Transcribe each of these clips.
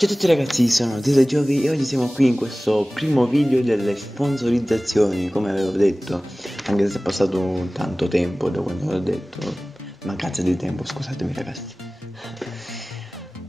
Ciao a tutti ragazzi, sono Tito Giovi e oggi siamo qui in questo primo video delle sponsorizzazioni, come avevo detto, anche se è passato tanto tempo da quando l'ho detto, mancanza di tempo, scusatemi ragazzi.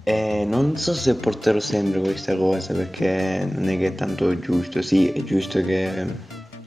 E non so se porterò sempre questa cosa perché non è che è tanto giusto, sì, è giusto che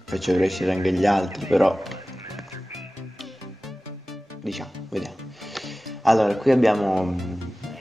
faccio crescere anche gli altri, però diciamo, vediamo. Allora, qui abbiamo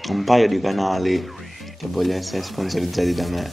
un paio di canali che vogliono essere sponsorizzati da me.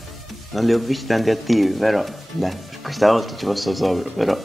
Non li ho visti tanti attivi, però beh, per questa volta ci posso sopra, però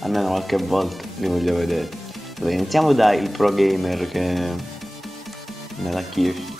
almeno qualche volta li voglio vedere. Allora, iniziamo dal Pro Gamer che l'ha chiesto.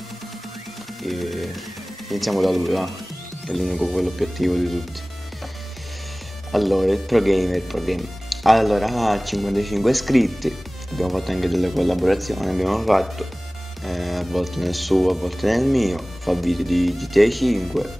E iniziamo da lui, va. È l'unico quello più attivo di tutti. Allora, il Pro Gamer, il Pro Gamer. Allora, ha 55 iscritti, abbiamo fatto anche delle collaborazioni, abbiamo fatto eh, a volte nel suo, a volte nel mio, fa video di GTA 5,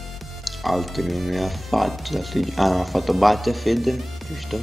altri non ne ha fatto, altri, ah no, ha fatto Battlefield, giusto?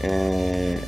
Eh,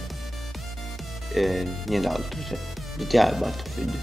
eh, nient'altro, cioè, GTA e Battlefield.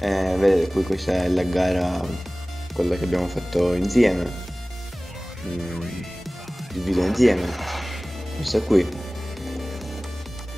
Eh, vedete qui questa è la gara, quella che abbiamo fatto insieme, mm, il video insieme, questa qui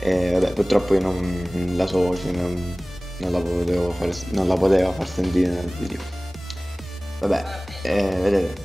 e vabbè, purtroppo io non la so voce non, non, la potevo far, non la potevo far sentire nel video. Vabbè, eh, vedete.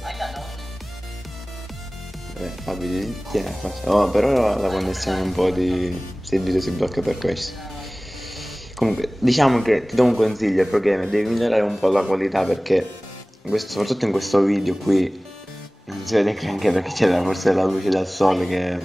Vabbè, Fabio tiene qua. Oh, però la connessione un po' di. se il video si blocca per questo. Comunque, diciamo che ti do un consiglio al programma, devi migliorare un po' la qualità perché questo, soprattutto in questo video qui non si vede anche perché c'è forse la luce del sole che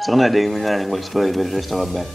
Secondo me devi migliorare in questo per il resto va bene.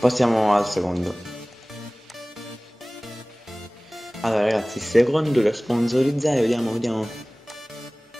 Passiamo al secondo. Allora ragazzi, secondo da sponsorizzare, vediamo, vediamo.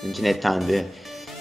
Non ce n'è tante. Eh.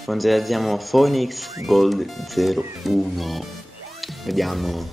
Sponsorizziamo Phoenix Gold 01. Vediamo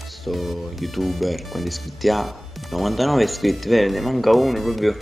questo youtuber quanti iscritti ha. 99 iscritti, vero? Ne manca uno proprio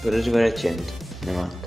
per arrivare a 100. Ne manca.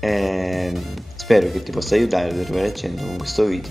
Ehm Spero che ti possa aiutare ad arrivare al 100 con questo video.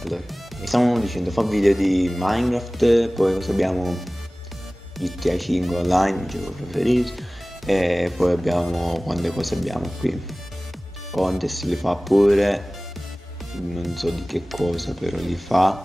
Allora, mi stavamo dicendo, fa video di Minecraft, poi cosa abbiamo GTA 5 online, il gioco preferito, e poi abbiamo quante cose abbiamo qui. Contest li fa pure, non so di che cosa però li fa.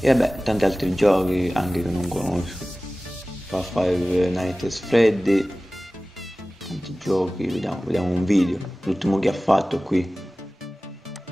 E vabbè, tanti altri giochi anche che non conosco. Fa Five Nights Freddy, tanti giochi, vediamo, vediamo un video, l'ultimo che ha fatto qui.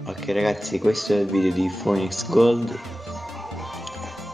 Ok ragazzi, questo è il video di Phoenix Gold,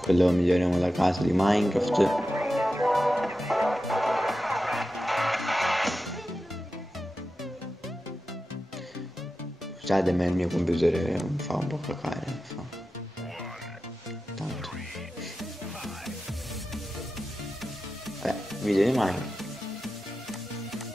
quello miglioriamo la casa di Minecraft. Scusate ma il mio computer fa un po' cacare, fa. Tanto. Vabbè, video di Minecraft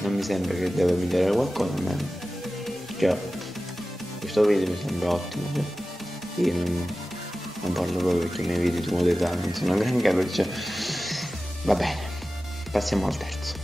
non mi sembra che deve migliorare qualcosa a me cioè questo video mi sembra ottimo cioè. io non, non, parlo proprio perché i miei video di modalità non sono granché perciò va bene passiamo al terzo.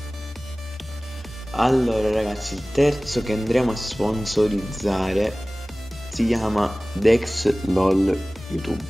Allora ragazzi il terzo che andremo a sponsorizzare si chiama Dex LOL YouTube.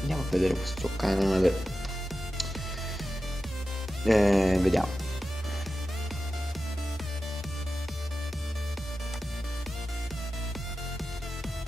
Andiamo a vedere questo canale. Eh, vediamo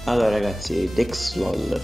allora ragazzi Dexlol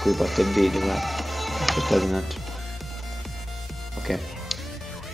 qui parte il video ma aspettate un attimo. Ok.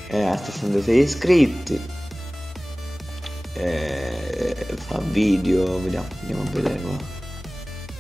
Eh, ha 66 iscritti. Eh, fa video vediamo andiamo a vedere qua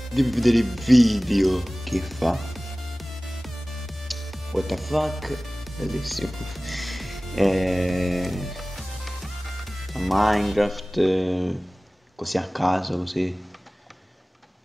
andiamo a vedere il video. Che fa? What the fuck? Bellissimo. Eh, Minecraft eh, così a caso, così.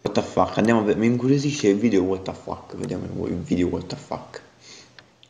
What the fuck, andiamo a vedere, mi incuriosisce il video what the fuck, vediamo il video what the fuck.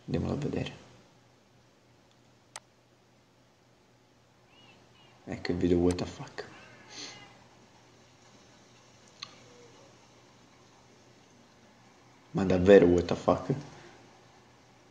Andiamolo a vedere. Ecco il video what the fuck. Ma davvero what the fuck?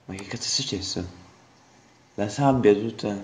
Ma che cazzo è successo? La sabbia tutta...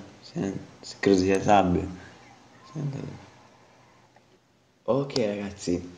Credo sia sabbia. Senta. Ok ragazzi,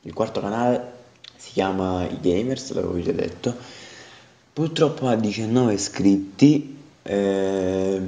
il quarto canale si chiama I Gamers, l'avevo già detto, purtroppo ha 19 iscritti eh,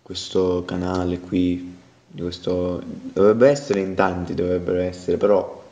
questo canale qui questo dovrebbe essere in tanti dovrebbero essere però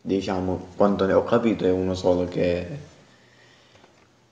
diciamo quanto ne ho capito è uno solo che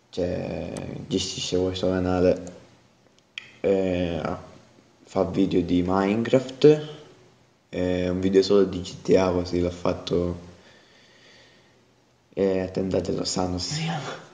cioè, gestisce questo canale eh, fa video di Minecraft eh, un video solo di GTA così l'ha fatto e attentate lo sanno si chiama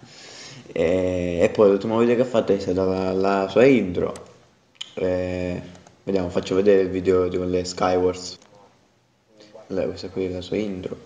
e, e, poi l'ultimo video che ha fatto è stata la, la sua intro. E, vediamo faccio vedere il video di quelle Skywars. Allora, questa qui è la sua intro.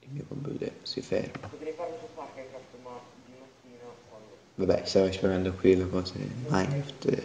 Il mio computer si ferma. Potrei farlo su Minecraft ma di mattina quando vabbè stavo spiegando qui le cose Minecraft.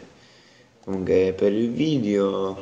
Comunque per il video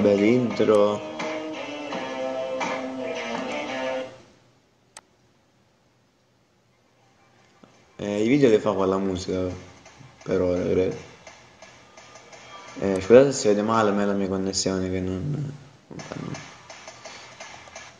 bel intro Eh, I video li fa con la musica, per ora, credo. Eh, scusate se vede male, ma è la mia connessione che non, non fa nulla.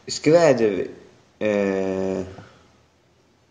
Iscrivetevi. Eh,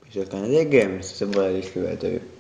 c'è il canale dei gamers, se volete iscrivetevi.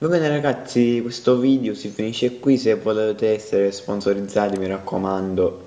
Va bene ragazzi, questo video si finisce qui, se volete essere sponsorizzati mi raccomando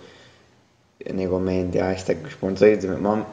nei commenti hashtag sponsorizzami, ma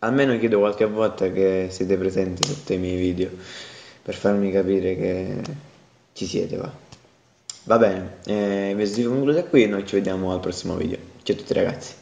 almeno chiedo qualche volta che siete presenti sotto i miei video per farmi capire che ci siete va. Va bene, eh, vi conclude qui e noi ci vediamo al prossimo video. Ciao a tutti ragazzi.